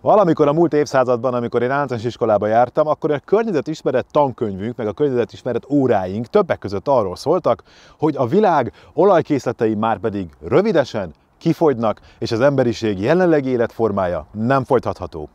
Valamikor a múlt évszázadban, amikor én általános iskolába jártam, akkor a környezetismeret tankönyvünk, meg a környezetismeret óráink többek között arról szóltak, hogy a világ olajkészletei már pedig rövidesen kifogynak, és az emberiség jelenlegi életformája nem folytatható.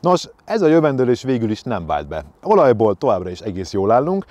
Nos, ez a jövendőlés végül is nem vált be. Olajból továbbra is egész jól állunk,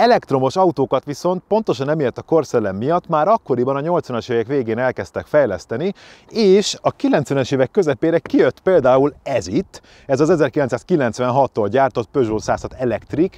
Elektromos autókat viszont pontosan emiatt a korszellem miatt már akkoriban a 80-as évek végén elkezdtek fejleszteni, és a 90-es évek közepére kijött például ez itt, ez az 1996-tól gyártott Peugeot 106 Electric,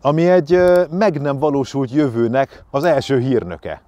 ami egy meg nem valósult jövőnek az első hírnöke.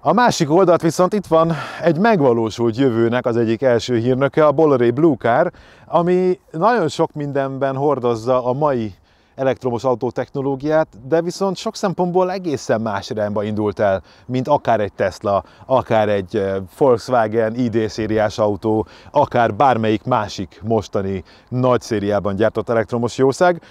A másik oldalt viszont itt van egy megvalósult jövőnek az egyik első hírnöke, a Bolloré Blue Car, ami nagyon sok mindenben hordozza a mai elektromos autó technológiát, de viszont sok szempontból egészen más irányba indult el, mint akár egy Tesla, akár egy eh, Volkswagen ID szériás autó, akár bármelyik másik mostani nagy szériában gyártott elektromos jószág.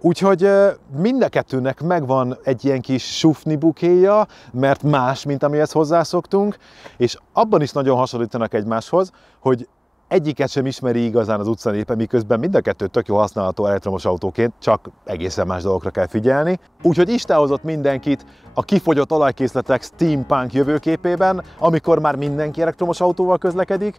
Úgyhogy eh, mind a kettőnek megvan egy ilyen kis sufni bukéja, mert más, mint amihez hozzászoktunk, és abban is nagyon hasonlítanak egymáshoz, hogy egyiket sem ismeri igazán az utcanépe, miközben mind a kettő tök jó használható elektromos autóként, csak egészen más dolgokra kell figyelni. Úgyhogy Isten hozott mindenkit a kifogyott olajkészletek steampunk jövőképében, amikor már mindenki elektromos autóval közlekedik,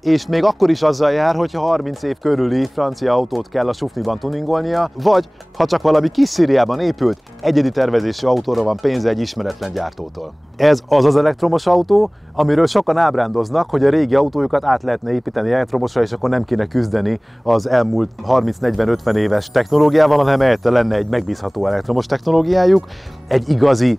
és még akkor is azzal jár, hogyha 30 év körüli francia autót kell a sufniban tuningolnia, vagy ha csak valami kis Szíriában épült, egyedi tervezésű autóra van pénze egy ismeretlen gyártótól. Ez az az elektromos autó, amiről sokan ábrándoznak, hogy a régi autójukat át lehetne építeni elektromosra, és akkor nem kéne küzdeni az elmúlt 30-40-50 éves technológiával, hanem helyette lenne egy megbízható elektromos technológiájuk, egy igazi,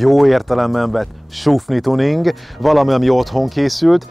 jó értelemben vett sufni tuning, valami, ami otthon készült,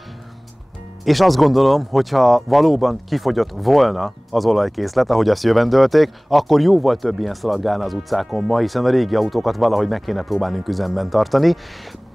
és azt gondolom, hogyha valóban kifogyott volna az olajkészlet, ahogy azt jövendölték, akkor jóval több ilyen szaladgálna az utcákon ma, hiszen a régi autókat valahogy meg kéne próbálnunk üzemben tartani.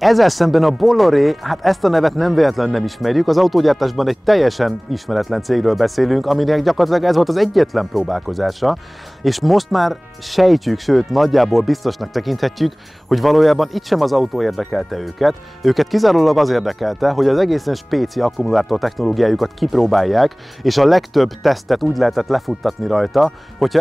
Ezzel szemben a Bolloré, hát ezt a nevet nem véletlenül nem ismerjük, az autógyártásban egy teljesen ismeretlen cégről beszélünk, aminek gyakorlatilag ez volt az egyetlen próbálkozása, és most már sejtjük, sőt nagyjából biztosnak tekinthetjük, hogy valójában itt sem az autó érdekelte őket, őket kizárólag az érdekelte, hogy az egészen spéci akkumulátor technológiájukat kipróbálják, és a legtöbb tesztet úgy lehetett lefuttatni rajta, hogyha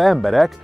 emberek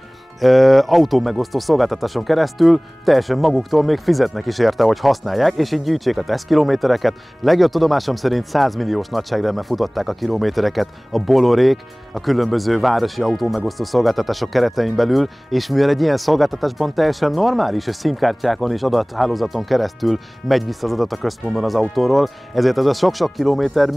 autómegosztó szolgáltatáson keresztül teljesen maguktól még fizetnek is érte, hogy használják, és így gyűjtsék a tesztkilométereket. Legjobb tudomásom szerint 100 milliós nagyságrendben futották a kilométereket a bolorék, a különböző városi autómegosztó szolgáltatások keretein belül, és mivel egy ilyen szolgáltatásban teljesen normális, hogy szimkártyákon és adathálózaton keresztül megy vissza az adat a központban az autóról, ezért ez a sok-sok kilométer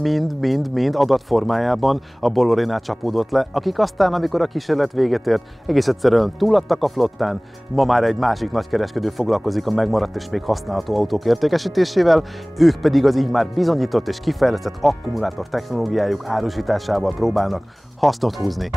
mind-mind-mind adatformájában a Bolorénál csapódott le, akik aztán, amikor a kísérlet véget ért, egész egyszerűen túladtak a flottán, ma már egy másik nagykereskedő foglalkozik a megmaradt és még használható autók értékesítésével, ők pedig az így már bizonyított és kifejlesztett akkumulátor technológiájuk árusításával próbálnak hasznot húzni.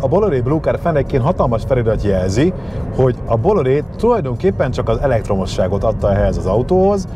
A Bolloré Blue Car fenekén hatalmas felirat jelzi, hogy a Bolloré tulajdonképpen csak az elektromosságot adta ehhez az autóhoz,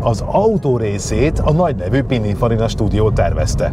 az autó részét a nagy nevű Pininfarina stúdió tervezte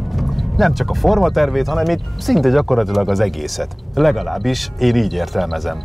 nem csak a formatervét, hanem itt szinte gyakorlatilag az egészet. Legalábbis én így értelmezem.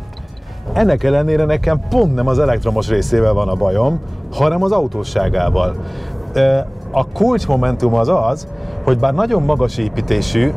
Ennek ellenére nekem pont nem az elektromos részével van a bajom, hanem az autósságával. A kulcsmomentum az az, hogy bár nagyon magas építésű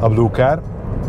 a Blue Car,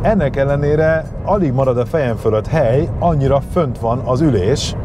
ennek ellenére alig marad a fejem fölött hely, annyira fönt van az ülés,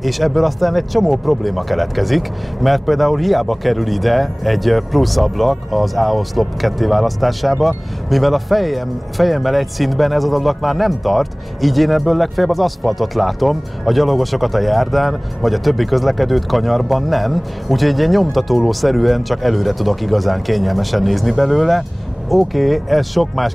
és ebből aztán egy csomó probléma keletkezik, mert például hiába kerül ide egy plusz ablak az A-oszlop ketté választásába, mivel a fejem, fejemmel egy szintben ez az ablak már nem tart, így én ebből legfeljebb az aszfaltot látom, a gyalogosokat a járdán, vagy a többi közlekedőt kanyarban nem, úgyhogy egy ilyen nyomtatóló szerűen csak előre tudok igazán kényelmesen nézni belőle, Oké, okay, ez sok más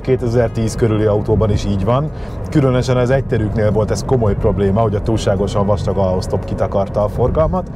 2010 körüli autóban is így van, különösen az egyterüknél volt ez komoly probléma, hogy a túlságosan vastag alhoztop kitakarta a forgalmat,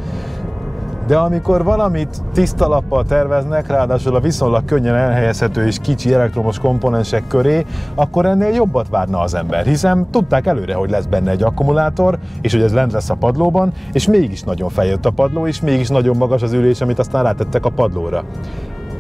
de amikor valamit tiszta lappal terveznek, ráadásul a viszonylag könnyen elhelyezhető és kicsi elektromos komponensek köré, akkor ennél jobbat várna az ember, hiszen tudták előre, hogy lesz benne egy akkumulátor, és hogy ez lent lesz a padlóban, és mégis nagyon feljött a padló, és mégis nagyon magas az ülés, amit aztán rátettek a padlóra.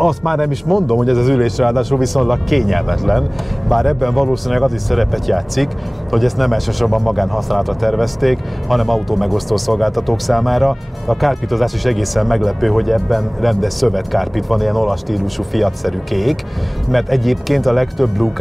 Azt már nem is mondom, hogy ez az ülés ráadásul viszonylag kényelmetlen, bár ebben valószínűleg az is szerepet játszik, hogy ezt nem elsősorban magánhasználatra tervezték, hanem autó megosztó szolgáltatók számára. A kárpítozás is egészen meglepő, hogy ebben rendes szövetkárpit van, ilyen olasz stílusú fiatszerű kék, mert egyébként a legtöbb Blue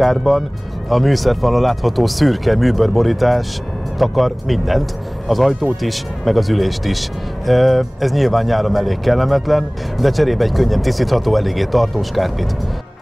a műszerfalon látható szürke műbőrborítás takar mindent, az ajtót is, meg az ülést is. Ez nyilván nyáron elég kellemetlen, de cserébe egy könnyen tisztítható, eléggé tartós kárpit.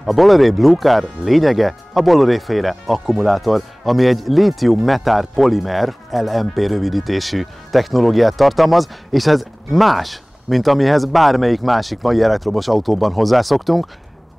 A Bolloré Blue Car lényege a Bolloré féle akkumulátor, ami egy lithium metár polimer, LMP rövidítésű technológiát tartalmaz, és ez más, mint amihez bármelyik másik mai elektromos autóban hozzászoktunk,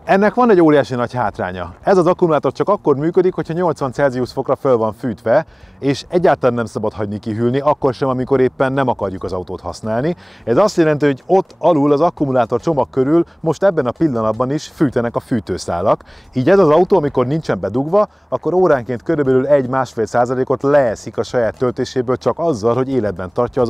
ennek van egy óriási nagy hátránya. Ez az akkumulátor csak akkor működik, hogyha 80 Celsius fokra föl van fűtve, és egyáltalán nem szabad hagyni kihűlni, akkor sem, amikor éppen nem akarjuk az autót használni. Ez azt jelenti, hogy ott alul az akkumulátor csomag körül most ebben a pillanatban is fűtenek a fűtőszálak. Így ez az autó, amikor nincsen bedugva, akkor óránként körülbelül 1-1,5 százalékot leeszik a saját töltéséből csak azzal, hogy életben tartja az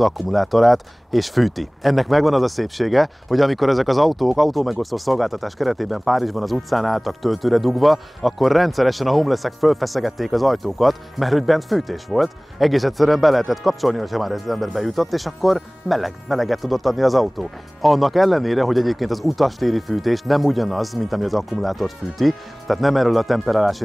akkumulátorát és fűti. Ennek megvan az a szépsége, hogy amikor ezek az autók autómegosztó szolgáltatás keretében Párizsban az utcán álltak töltőre dugva, akkor rendszeresen a homelessek fölfeszegették az ajtókat, mert hogy bent fűtés volt. Egész egyszerűen be lehetett kapcsolni, hogyha már az ember bejutott, és akkor meleg, meleget tudott adni az autó. Annak ellenére, hogy egyébként az utastéri fűtés nem ugyanaz, mint ami az akkumulátort fűti, tehát nem erről a temperálási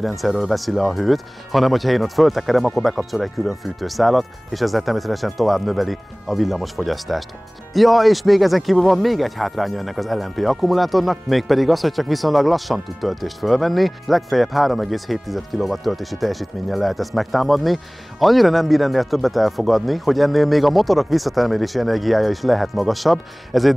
rendszerről veszi le a hőt, hanem hogyha én ott föltekerem, akkor bekapcsol egy külön fűtőszálat, és ezzel természetesen tovább növeli a villamos fogyasztást. Ja, és még ezen kívül van még egy hátránya ennek az LNP akkumulátornak, mégpedig az, hogy csak viszonylag lassan tud töltést fölvenni, legfeljebb 3,7 kW töltési teljesítménnyel lehet ezt megtámadni. Annyira nem bír ennél többet elfogadni, hogy ennél még a motorok visszatermelési energiája is lehet magasabb, ezért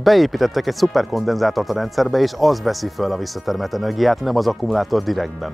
beépítettek egy szuperkondenzátort a rendszerbe, és az veszi föl a visszatermelt energiát, nem az akkumulátor direktben.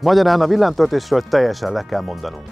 Magyarán a villámtöltésről teljesen le kell mondanunk.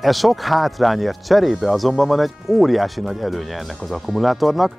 Ez sok hátrányért cserébe azonban van egy óriási nagy előnye ennek az akkumulátornak,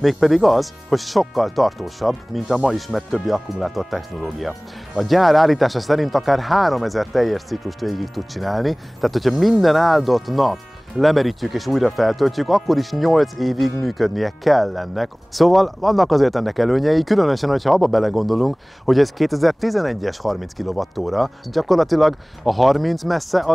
mégpedig az, hogy sokkal tartósabb, mint a ma ismert többi akkumulátor technológia. A gyár állítása szerint akár 3000 teljes ciklust végig tud csinálni, tehát hogyha minden áldott nap lemerítjük és újra feltöltjük, akkor is 8 évig működnie kell ennek. Szóval vannak azért ennek előnyei, különösen, hogyha abba belegondolunk, hogy ez 2011-es 30 kWh, gyakorlatilag a 30 messze a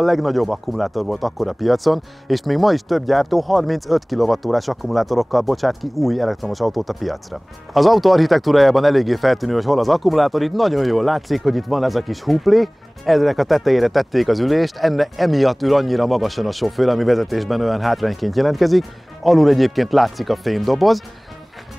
legnagyobb akkumulátor volt akkor a piacon, és még ma is több gyártó 35 kwh akkumulátorokkal bocsát ki új elektromos autót a piacra. Az autó architektúrájában eléggé feltűnő, hogy hol az akkumulátor, itt nagyon jól látszik, hogy itt van ez a kis hupli, ezek a tetejére tették az ülést, enne emiatt ül annyira magasan a sofőr, ami vezetésben olyan hátrányként jelentkezik. Alul egyébként látszik a fémdoboz,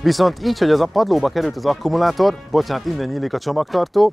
Viszont így, hogy az a padlóba került az akkumulátor, bocsánat, innen nyílik a csomagtartó,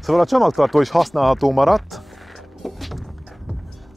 Szóval a csomagtartó is használható maradt.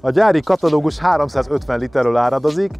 A gyári katalógus 350 literről áradozik.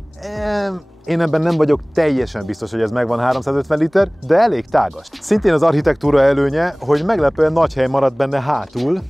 Én ebben nem vagyok teljesen biztos, hogy ez megvan 350 liter, de elég tágas. Szintén az architektúra előnye, hogy meglepően nagy hely maradt benne hátul,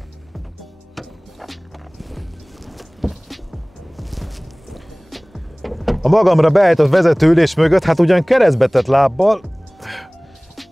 A magamra beállított vezetőülés mögött, hát ugyan keresztbetett lábbal,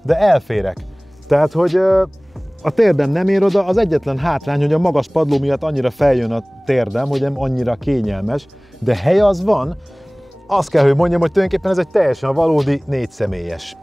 de elférek. Tehát, hogy a térdem nem ér oda, az egyetlen hátrány, hogy a magas padló miatt annyira feljön a térdem, hogy nem annyira kényelmes, de hely az van, azt kell, hogy mondjam, hogy tulajdonképpen ez egy teljesen valódi személyes.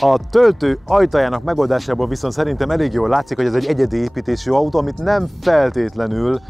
A töltő ajtajának megoldásából viszont szerintem elég jól látszik, hogy ez egy egyedi építésű autó, amit nem feltétlenül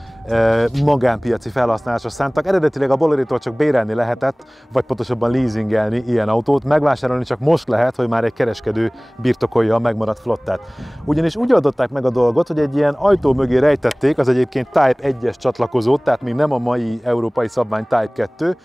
magánpiaci felhasználásra szántak. Eredetileg a Bolerétól csak bérelni lehetett, vagy pontosabban leasingelni ilyen autót. Megvásárolni csak most lehet, hogy már egy kereskedő birtokolja a megmaradt flottát. Ugyanis úgy adották meg a dolgot, hogy egy ilyen ajtó mögé rejtették az egyébként Type 1-es csatlakozót, tehát még nem a mai európai szabvány Type 2,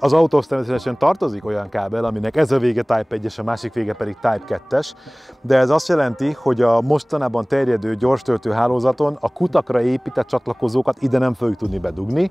az autóhoz természetesen tartozik olyan kábel, aminek ez a vége Type 1-es, a másik vége pedig Type 2-es, de ez azt jelenti, hogy a mostanában terjedő gyors hálózaton a kutakra épített csatlakozókat ide nem fogjuk tudni bedugni,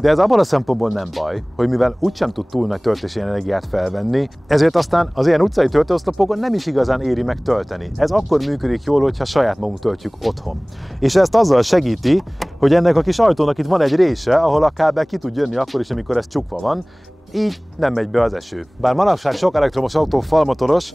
de ez abban a szempontból nem baj, hogy mivel úgysem tud túl nagy töltési energiát felvenni, ezért aztán az ilyen utcai töltőoszlopokon nem is igazán éri meg tölteni. Ez akkor működik jól, hogyha saját magunk töltjük otthon. És ezt azzal segíti, hogy ennek a kis ajtónak itt van egy része, ahol a kábel ki tud jönni akkor is, amikor ez csukva van, így nem megy be az eső. Bár manapság sok elektromos autó falmotoros,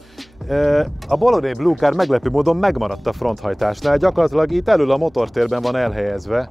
a Bolloré Blue Car meglepő módon megmaradt a fronthajtásnál. Gyakorlatilag itt elől a motortérben van elhelyezve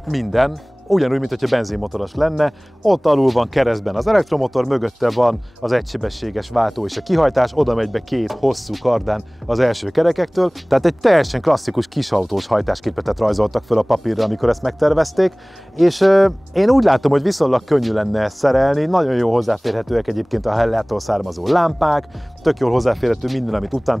minden, ugyanúgy, mint hogyha benzinmotoros lenne. Ott alul van keresztben az elektromotor, mögötte van az egysebességes váltó és a kihajtás, oda megy be két hosszú kardán az első kerekektől. Tehát egy teljesen klasszikus kisautós hajtásképletet rajzoltak fel a papírra, amikor ezt megtervezték, és én úgy látom, hogy viszonylag könnyű lenne ezt szerelni, nagyon jó hozzáférhetőek egyébként a hellától származó lámpák, tök jól hozzáférhető minden, amit után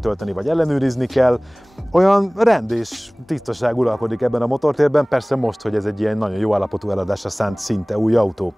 tölteni vagy ellenőrizni kell. Olyan rend és tisztaság uralkodik ebben a motortérben, persze most, hogy ez egy ilyen nagyon jó állapotú eladásra szánt szinte új autó.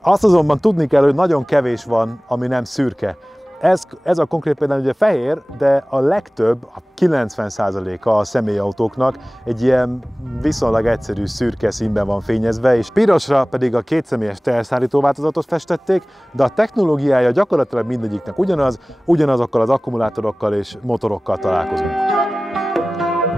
Azt azonban tudni kell, hogy nagyon kevés van, ami nem szürke. Ez, ez a konkrét például ugye fehér, de a legtöbb, a 90%-a a személyautóknak egy ilyen viszonylag egyszerű szürke színben van fényezve, és pirosra pedig a kétszemélyes teherszállító változatot festették, de a technológiája gyakorlatilag mindegyiknek ugyanaz, ugyanazokkal az akkumulátorokkal és motorokkal találkozunk.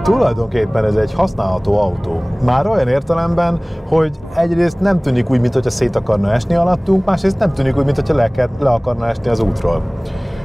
Tulajdonképpen ez egy használható autó. Már olyan értelemben, hogy egyrészt nem tűnik úgy, mintha szét akarna esni alattunk, másrészt nem tűnik úgy, mintha le, le akarna esni az útról.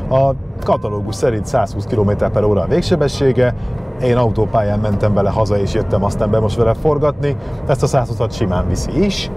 A katalógus szerint 120 km óra a végsebessége, én autópályán mentem vele haza és jöttem aztán be most vele forgatni, ezt a 120 simán viszi is,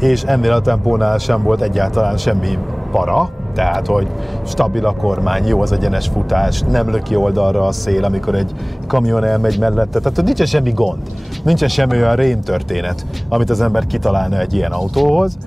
és ennél a tempónál sem volt egyáltalán semmi para, tehát, hogy stabil a kormány, jó az egyenes futás, nem löki oldalra a szél, amikor egy kamion elmegy mellette. Tehát, hogy nincsen semmi gond. Nincsen semmi olyan rém történet, amit az ember kitalálna egy ilyen autóhoz.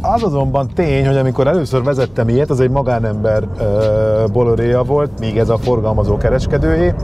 Az azonban tény, hogy amikor először vezettem ilyet, az egy magánember boloréja volt, míg ez a forgalmazó kereskedőjé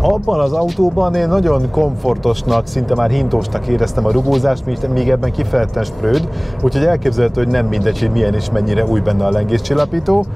abban az autóban én nagyon komfortosnak, szinte már hintósnak éreztem a rugózást, míg ebben kifejezetten spröd, úgyhogy elképzelhető, hogy nem mindegy, hogy milyen és mennyire új benne a lengéscsillapító,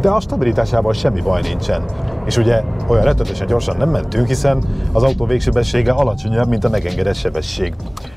de a stabilitásával semmi baj nincsen. És ugye olyan rettetesen gyorsan nem mentünk, hiszen az autó végsebessége alacsonyabb, mint a megengedett sebesség.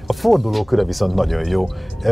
A fordulóköre viszont nagyon jó.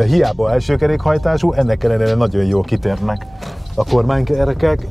Hiába első kerékhajtású, ennek ellenére nagyon jól kitérnek a kormánykerekek,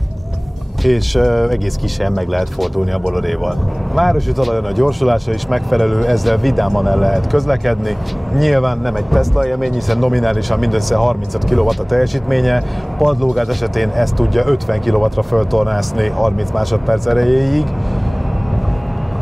és egész kisen meg lehet fordulni a boloréval. A városi talajon a gyorsulása is megfelelő, ezzel vidáman el lehet közlekedni. Nyilván nem egy Tesla élmény, hiszen nominálisan mindössze 35 kW a teljesítménye, padlógáz esetén ezt tudja 50 kW-ra föltornászni 30 másodperc erejéig.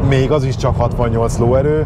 Még az is csak 68 lóerő,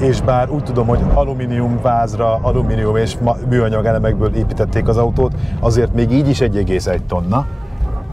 és bár úgy tudom, hogy alumínium vázra, alumínium és műanyag elemekből építették az autót, azért még így is 1,1 tonna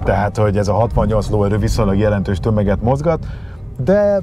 tehát hogy ez a 68 lóerő viszonylag jelentős tömeget mozgat, de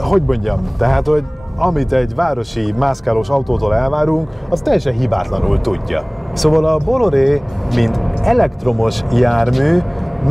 hogy mondjam, tehát hogy amit egy városi mászkálós autótól elvárunk, az teljesen hibátlanul tudja. Szóval a Boloré, mint elektromos jármű,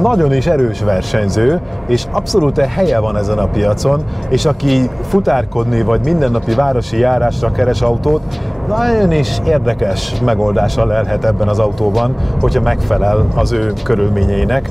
nagyon is erős versenyző, és abszolút helye van ezen a piacon, és aki futárkodni vagy mindennapi városi járásra keres autót, nagyon is érdekes megoldással lelhet ebben az autóban, hogyha megfelel az ő körülményeinek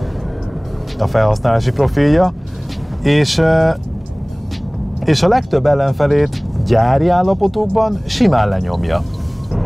a felhasználási profilja, és, és a legtöbb ellenfelét gyári állapotokban simán lenyomja.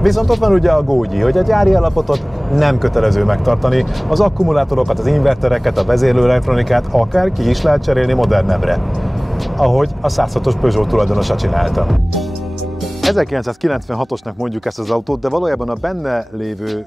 Viszont ott van ugye a gógyi, hogy a gyári állapotot nem kötelező megtartani, az akkumulátorokat, az invertereket, a vezérlő elektronikát akár ki is lehet cserélni modernebbre, ahogy a 106-os Peugeot tulajdonosa csinálta. 1996-osnak mondjuk ezt az autót, de valójában a benne lévő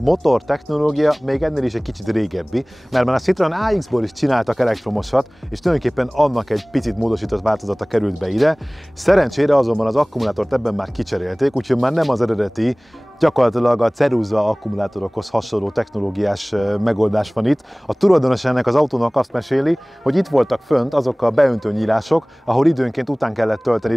motor technológia még ennél is egy kicsit régebbi, mert már a Citroen AX-ból is csináltak elektromosat, és tulajdonképpen annak egy picit módosított változata került be ide. Szerencsére azonban az akkumulátort ebben már kicserélték, úgyhogy már nem az eredeti gyakorlatilag a ceruza akkumulátorokhoz hasonló technológiás megoldás van itt. A tulajdonos ennek az autónak azt meséli, hogy itt voltak fönt azok a beöntő nyílások, ahol időnként után kellett tölteni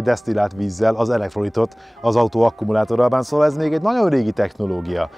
desztillált vízzel az elektrolitot az autó akkumulátorában, szóval ez még egy nagyon régi technológia.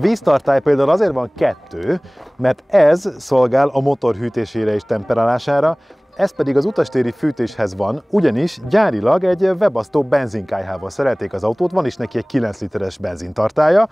Víztartály például azért van kettő, mert ez szolgál a motor hűtésére és temperálására, ez pedig az utastéri fűtéshez van, ugyanis gyárilag egy webasztó benzinkájhával szerelték az autót, van is neki egy 9 literes benzintartája,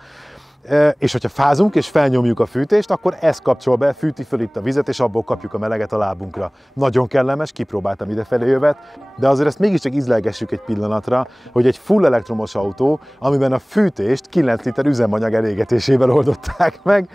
és hogyha fázunk és felnyomjuk a fűtést, akkor ez kapcsol be, fűti föl itt a vizet, és abból kapjuk a meleget a lábunkra. Nagyon kellemes, kipróbáltam idefelé jövet, de azért ezt mégiscsak ízlelgessük egy pillanatra, hogy egy full elektromos autó, amiben a fűtést 9 liter üzemanyag elégetésével oldották meg,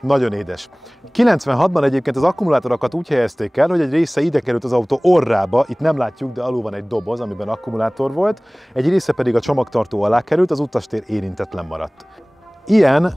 nagyon édes. 96-ban egyébként az akkumulátorokat úgy helyezték el, hogy egy része ide került az autó orrába, itt nem látjuk, de alul van egy doboz, amiben akkumulátor volt, egy része pedig a csomagtartó alá került, az utastér érintetlen maradt. Ilyen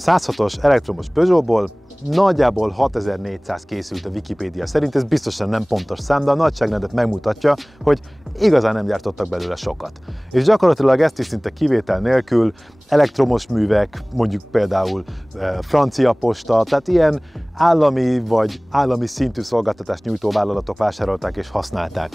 106-os elektromos Peugeotból nagyjából 6400 készült a Wikipédia szerint, ez biztosan nem pontos szám, de a nagyságrendet megmutatja, hogy igazán nem gyártottak belőle sokat. És gyakorlatilag ezt is szinte kivétel nélkül elektromos művek, mondjuk például e, francia posta, tehát ilyen állami vagy állami szintű szolgáltatást nyújtó vállalatok vásárolták és használták.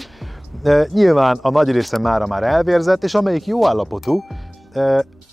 E, nyilván a nagy része mára már elvérzett, és amelyik jó állapotú,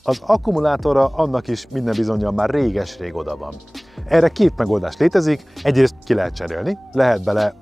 az akkumulátora annak is minden bizonyal már réges-rég oda van. Erre két megoldás létezik, egyrészt ki lehet cserélni, lehet bele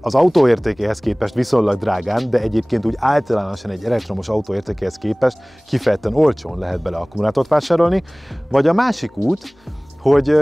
az autó értékéhez képest viszonylag drágán, de egyébként úgy általánosan egy elektromos autó értékéhez képest kifejezetten olcsón lehet bele akkumulátort vásárolni, vagy a másik út, hogy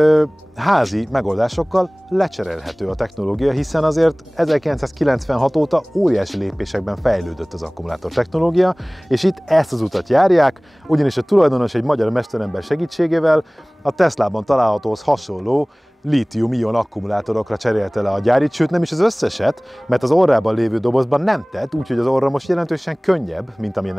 házi megoldásokkal lecserélhető a technológia, hiszen azért 1996 óta óriási lépésekben fejlődött az akkumulátor technológia, és itt ezt az utat járják, ugyanis a tulajdonos egy magyar mesterember segítségével a Teslában találhatóhoz hasonló lítium-ion akkumulátorokra cserélte le a gyárit, sőt nem is az összeset, mert az orrában lévő dobozban nem tett, úgyhogy az orra most jelentősen könnyebb, mint amilyen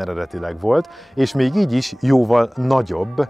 eredetileg volt, és még így is jóval nagyobb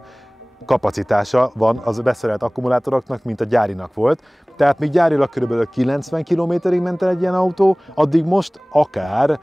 kapacitása van az beszerelt akkumulátoroknak, mint a gyárinak volt. Tehát még gyárilag kb. 90 km-ig ment el egy ilyen autó, addig most akár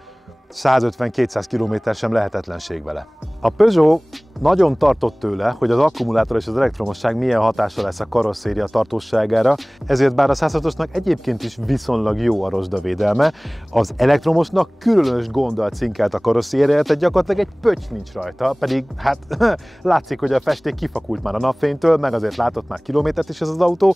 150-200 km sem lehetetlenség vele. A Peugeot nagyon tartott tőle, hogy az akkumulátor és az elektromosság milyen hatása lesz a karosszéria tartóságára, ezért bár a 106-osnak egyébként is viszonylag jó a rozsdavédelme, az elektromosnak különös gonddal cinkelt a karosszériája, tehát gyakorlatilag egy pöcs nincs rajta, pedig hát látszik, hogy a festék kifakult már a napfénytől, meg azért látott már kilométert is ez az autó.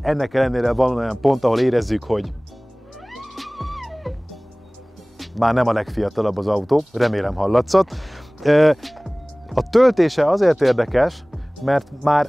Ennek ellenére van olyan pont, ahol érezzük, hogy már nem a legfiatalabb az autó, remélem hallatszott. A töltése azért érdekes, mert már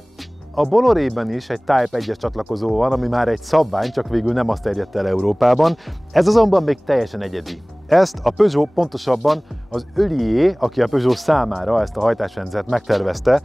a Bolorében is egy Type 1-es csatlakozó van, ami már egy szabvány, csak végül nem azt terjedt el Európában. Ez azonban még teljesen egyedi. Ezt a Peugeot pontosabban az Ölié, aki a Peugeot számára ezt a hajtásrendszert megtervezte,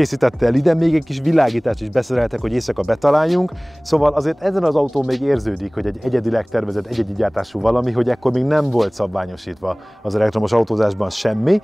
készítette el ide, még egy kis világítást is beszereltek, hogy éjszaka betaláljunk, szóval azért ezen az autó még érződik, hogy egy egyedileg tervezett, egyedi gyártású valami, hogy ekkor még nem volt szabványosítva az elektromos autózásban semmi,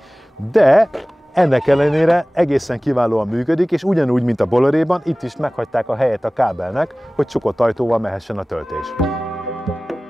de ennek ellenére egészen kiválóan működik, és ugyanúgy, mint a Boloréban, itt is meghagyták a helyet a kábelnek, hogy csukott ajtóval mehessen a töltés.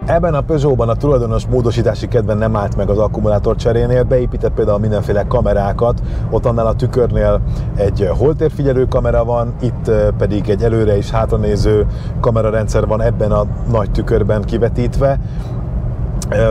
Ebben a Peugeotban a tulajdonos módosítási kedven nem állt meg az akkumulátor cserénél, beépített például mindenféle kamerákat, ott annál a tükörnél egy holtérfigyelő kamera van, itt pedig egy előre és hátranéző kamerarendszer van ebben a nagy tükörben kivetítve,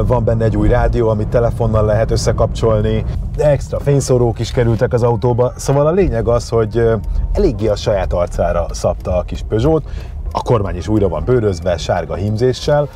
van benne egy új rádió, amit telefonnal lehet összekapcsolni, extra fényszórók is kerültek az autóba, szóval a lényeg az, hogy eléggé a saját arcára szabta a kis Peugeot, a kormány is újra van bőrözve, sárga hímzéssel,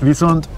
Viszont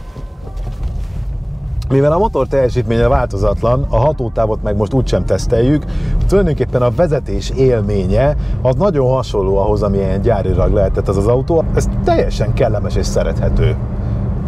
mivel a motor teljesítménye változatlan, a hatótávot meg most úgysem teszteljük, tulajdonképpen a vezetés élménye az nagyon hasonló ahhoz, amilyen gyárilag lehetett az az autó. Ez teljesen kellemes és szerethető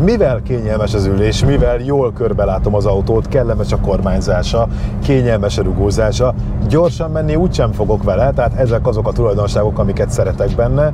mivel kényelmes az ülés, mivel jól körbelátom az autót, kellemes a kormányzása, kényelmes a rugózása, gyorsan menni úgysem fogok vele, tehát ezek azok a tulajdonságok, amiket szeretek benne,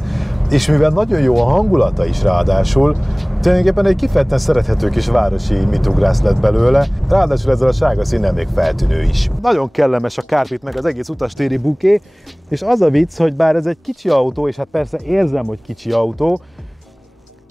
és mivel nagyon jó a hangulata is ráadásul, tulajdonképpen egy kifejezetten szerethető kis városi mitugrász lett belőle, ráadásul ezzel a sárga színnel még feltűnő is. Nagyon kellemes a kárpit meg az egész utastéri buké, és az a vicc, hogy bár ez egy kicsi autó, és hát persze érzem, hogy kicsi autó,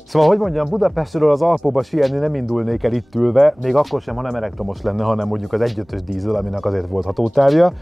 Szóval, hogy mondjam, Budapestről az Alpóba sietni nem indulnék el itt ülve, még akkor sem, ha nem elektromos lenne, hanem mondjuk az 1.5-ös dízel, aminek azért volt hatótávja.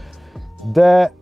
De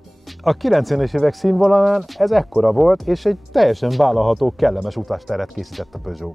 a 90-es évek színvonalán ez ekkora volt, és egy teljesen vállalható, kellemes utasteret készített a Peugeot.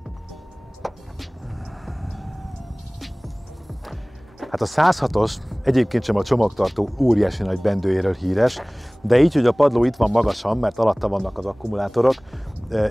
Hát a 106-os egyébként sem a csomagtartó óriási nagy bendőjéről híres, de így, hogy a padló itt van magasan, mert alatta vannak az akkumulátorok,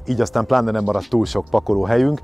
így aztán pláne nem maradt túl sok pakolóhelyünk.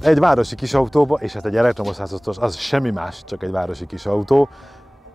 Egy városi kis autóba, és hát egy elektromos 106-os, az semmi más, csak egy városi kis autó.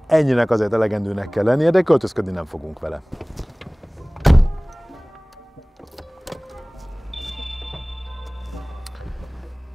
Ennyinek azért elegendőnek kell lennie, de költözködni nem fogunk vele.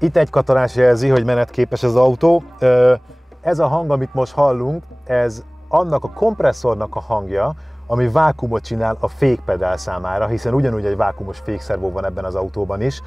Itt egy katarás jelzi, hogy menetképes az autó. Ez a hang, amit most hallunk, ez annak a kompresszornak a hangja, ami vákumot csinál a fékpedál számára, hiszen ugyanúgy egy vákumos fékszervó van ebben az autóban is.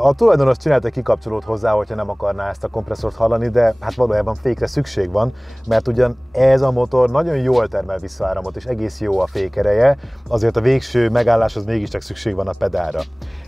A tulajdonos csinált egy kikapcsolót hozzá, hogyha nem akarná ezt a kompresszort hallani, de hát valójában fékre szükség van, mert ugyan ez a motor nagyon jól termel visszaáramot, és egész jó a fékereje, azért a végső megálláshoz mégiscsak szükség van a pedálra.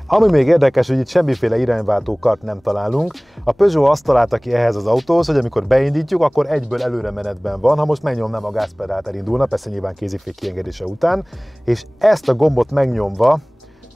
Ami még érdekes, hogy itt semmiféle irányváltó kart nem találunk. A Peugeot azt találta ki ehhez az autóhoz, hogy amikor beindítjuk, akkor egyből előre menetben van, ha most megnyomnám a gázpedált elindulna, persze nyilván kézifék kiengedése után, és ezt a gombot megnyomva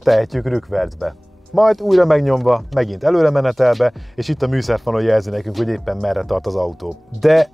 tehetjük rükvercbe. Majd újra megnyomva, megint előre menetelbe, és itt a műszerfanon jelzi nekünk, hogy éppen merre tart az autó. De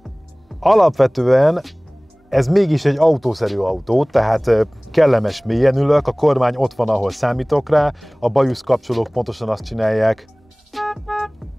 alapvetően ez mégis egy autószerű autó, tehát kellemes mélyen ülök, a kormány ott van, ahol számítok rá, a bajusz kapcsolók pontosan azt csinálják,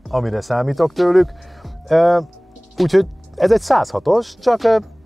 amire számítok tőlük. Úgyhogy ez egy 106-os, csak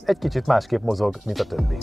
egy kicsit másképp mozog, mint a többi.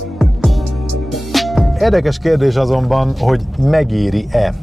Érdekes kérdés azonban, hogy megéri-e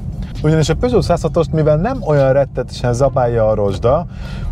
ugyanis a Peugeot 106 mivel nem olyan rettetesen zabálja a rozsda,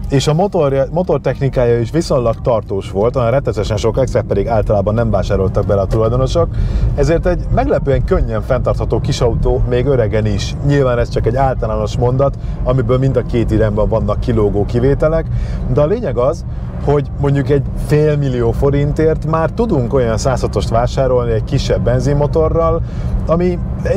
és a motor, motortechnikája is viszonylag tartós volt, olyan rettetesen sok extra pedig általában nem vásároltak bele a tulajdonosok, ezért egy meglepően könnyen fenntartható kis autó, még öregen is. Nyilván ez csak egy általános mondat, amiből mind a két irányban vannak kilógó kivételek, de a lényeg az, hogy mondjuk egy fél millió forintért már tudunk olyan 106-ost vásárolni egy kisebb benzinmotorral, ami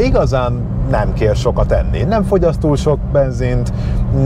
igazán nem kér sokat enni. Nem fogyaszt túl sok benzint,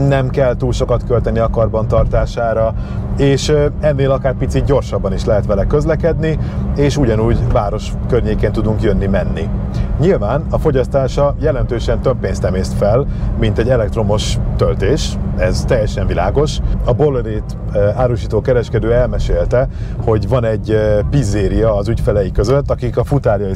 nem kell túl sokat költeni a karbantartására, és ennél akár picit gyorsabban is lehet vele közlekedni, és ugyanúgy város környékén tudunk jönni-menni. Nyilván a fogyasztása jelentősen több pénzt emészt fel, mint egy elektromos töltés, ez teljesen világos. A Bollerét árusító kereskedő elmesélte, hogy van egy pizzéria az ügyfelei között, akik a futárjai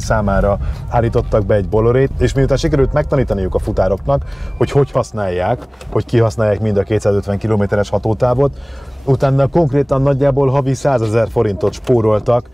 számára állítottak be egy Bollerét, és miután sikerült megtanítaniuk a futároknak, hogy hogy használják, hogy kihasználják mind a 250 kilométeres hatótávot, utána konkrétan nagyjából havi 100 ezer forintot spóroltak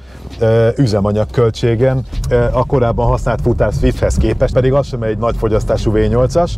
üzemanyag költségen ö, a korábban használt futár Swifthez képest, pedig az sem egy nagy fogyasztású V8-as.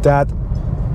Tehát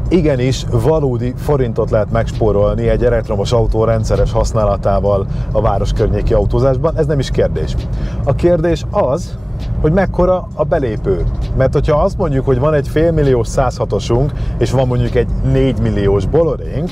igenis valódi forintot lehet megspórolni egy elektromos autó rendszeres használatával a város környéki autózásban, ez nem is kérdés. A kérdés az, hogy mekkora a belépő. Mert hogyha azt mondjuk, hogy van egy félmilliós 106-osunk, és van mondjuk egy 4 milliós bolorénk,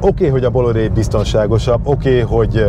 Oké, okay, hogy a Boloré biztonságosabb, oké, okay, hogy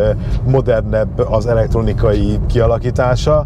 modernebb az elektronikai kialakítása,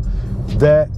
de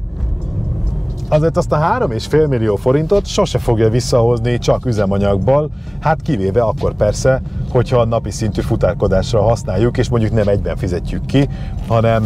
azért azt a 3,5 millió forintot sose fogja visszahozni csak üzemanyagból, hát kivéve akkor persze, hogyha a napi szintű futárkodásra használjuk, és mondjuk nem egyben fizetjük ki, hanem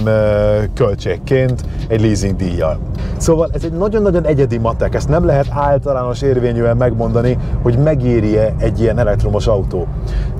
költségként egy leasing díjjal. Szóval ez egy nagyon-nagyon egyedi matek, ezt nem lehet általános érvényűen megmondani, hogy megéri-e egy ilyen elektromos autó.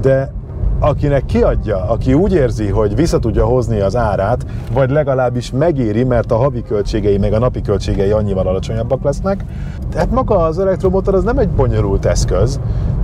De akinek kiadja, aki úgy érzi, hogy vissza tudja hozni az árát, vagy legalábbis megéri, mert a havi költségei meg a napi költségei annyival alacsonyabbak lesznek. Tehát maga az elektromotor az nem egy bonyolult eszköz,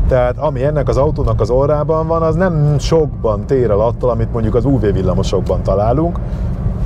tehát ami ennek az autónak az orrában van, az nem sokban tér el attól, amit mondjuk az UV villamosokban találunk.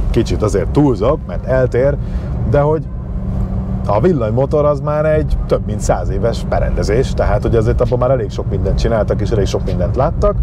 Kicsit azért túlzok, mert eltér, de hogy a villanymotor az már egy több mint száz éves berendezés, tehát hogy azért abban már elég sok mindent csináltak és elég sok mindent láttak.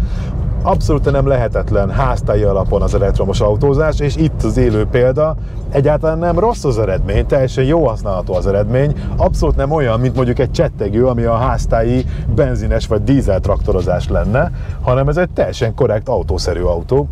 Abszolút nem lehetetlen háztai alapon az elektromos autózás, és itt az élő példa, egyáltalán nem rossz az eredmény, teljesen jó használható az eredmény, abszolút nem olyan, mint mondjuk egy csettegő, ami a háztái benzines vagy dízel traktorozás lenne, hanem ez egy teljesen korrekt autószerű autó.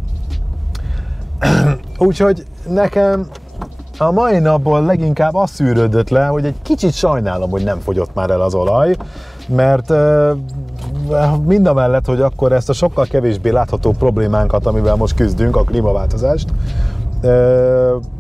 Úgyhogy nekem a mai napból leginkább az szűrődött le, hogy egy kicsit sajnálom, hogy nem fogyott már el az olaj, mert mind a mellett, hogy akkor ezt a sokkal kevésbé látható problémánkat, amivel most küzdünk, a klímaváltozást,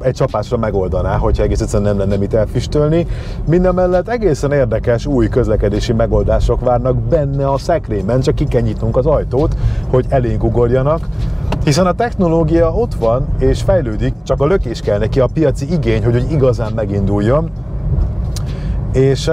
egy csapásra megoldaná, hogyha egész egyszerűen nem lenne mit elfüstölni. Minden mellett egészen érdekes új közlekedési megoldások várnak benne a szekrényben, csak ki kell nyitnunk az ajtót, hogy elénk ugorjanak, hiszen a technológia ott van és fejlődik, csak a lökés kell neki, a piaci igény, hogy, hogy igazán meginduljon. És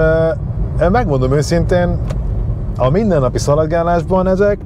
megmondom őszintén, a mindennapi szaladgálásban ezek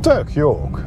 tök jók.